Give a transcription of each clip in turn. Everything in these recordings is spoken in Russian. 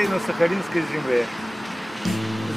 своей на Сахалинской земле.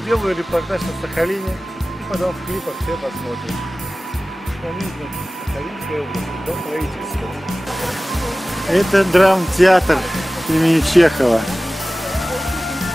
Сделаю репортаж о Сахалине и потом в клипах все правительства. Это драмтеатр имени Чехова.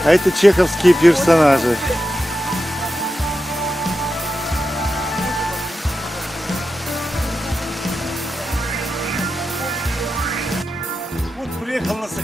А это чеховские персонажи.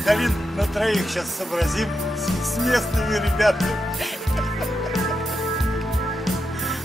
Приехал на троих сейчас сообразим с, с местными ребятами.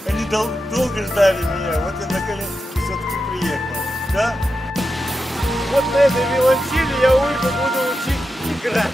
Они дол долго ждали меня, вот я наконец-таки все-таки приехал. Да? Вот на этой виолончели я Ольгу буду учить играть.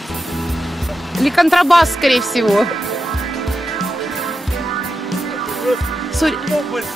Или контрабас, скорее всего. Ну, басист.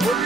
Вот,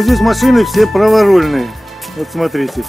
Вот здесь машины все праворульные. Вот смотрите.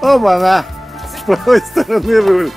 Оба она с правой стороны руль.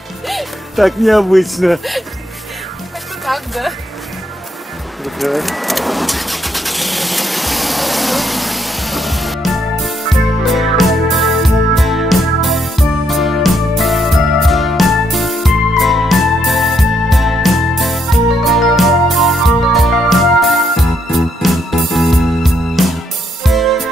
Так необычно. Так, да. Закрывай.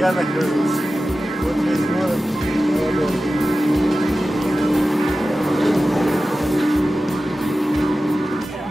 Я нахожусь. Вот весь город молодой.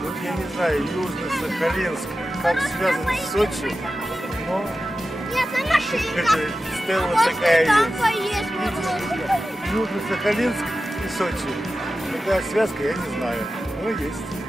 Вот я не знаю, Южный Сахалинск, как связан с Сочи, но Нет, на стела Можно такая есть. поесть. Южный Сахалинск и Сочи. Какая связка, я не знаю. Но есть.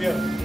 На самый верх у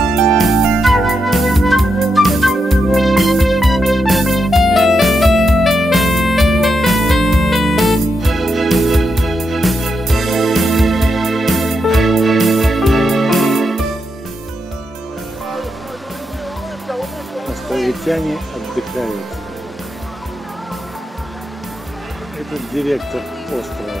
Это директор острова.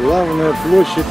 Главная площадь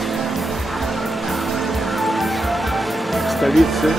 столицы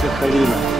Сахалина.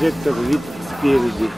Это директор вид спереди.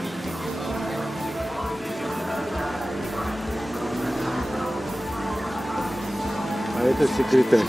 А это секретарь.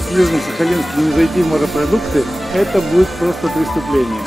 Южно-Сахалинске и не зайти в морепродукты, это будет просто преступление.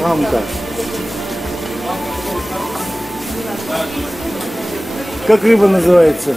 Самка. Как рыба называется?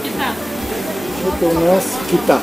Это у нас кита.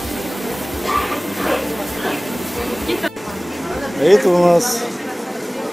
А это у нас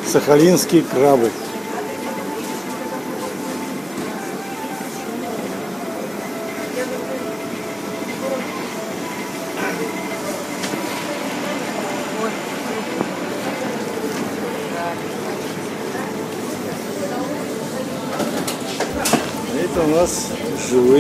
сахалинские крабы.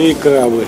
Живые крабы.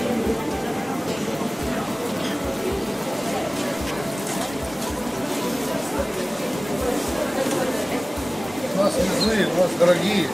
У нас мясные, у нас дорогие.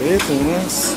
Это у нас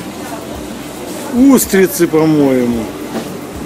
устрицы, по-моему.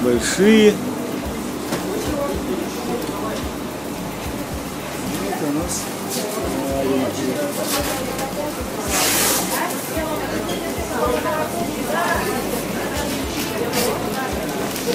Большие.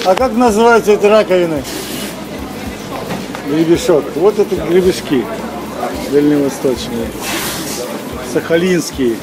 А как называются эти раковины? Гребешок. Вот это гребешки дальневосточные. Сахалинские.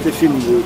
Это фильм будет.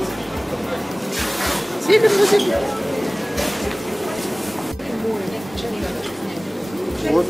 Вот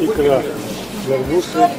икра. Горбуши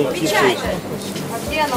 и птицы. А где она,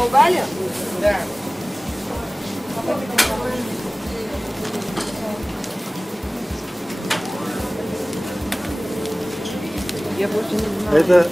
угали? Это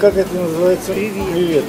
как это называется? Привет.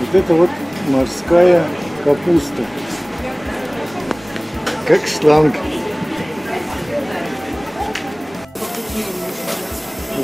Вот это вот морская капуста. Как шланг.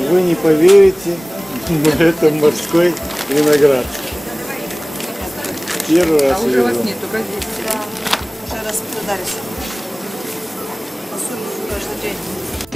Вы не поверите, но это морской виноград. Первый раз вижу. Уже распродались.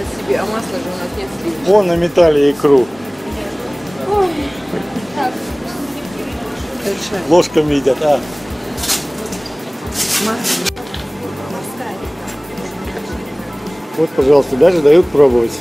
Себе, а масла же у нас нет сливок. Вон на металле икру. Ложками едят. А, вот, пожалуйста, даже дают пробовать.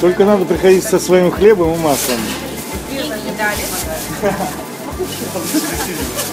Только надо приходить со своим хлебом и маслом.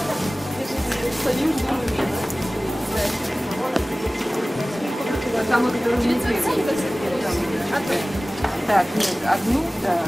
Так, нет, одну, да.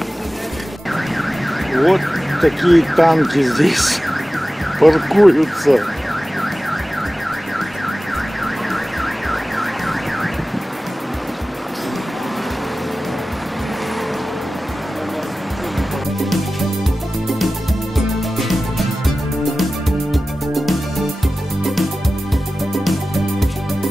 Вот такие танки здесь паркуются.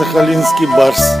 Сахалинский барс.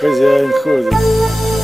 Хозяин ходит.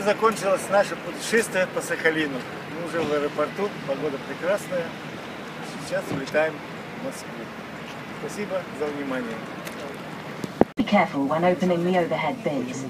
Ну и закончилось наше путешествие по Сахалину. Мы уже в аэропорту, погода прекрасная. Сейчас улетаем в Москву. Спасибо за внимание. Be careful when opening the overhead bins.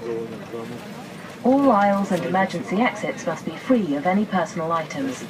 All aisles and emergency exits must be free of any personal items.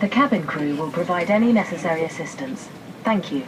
The cabin crew will provide any necessary assistance. Thank you.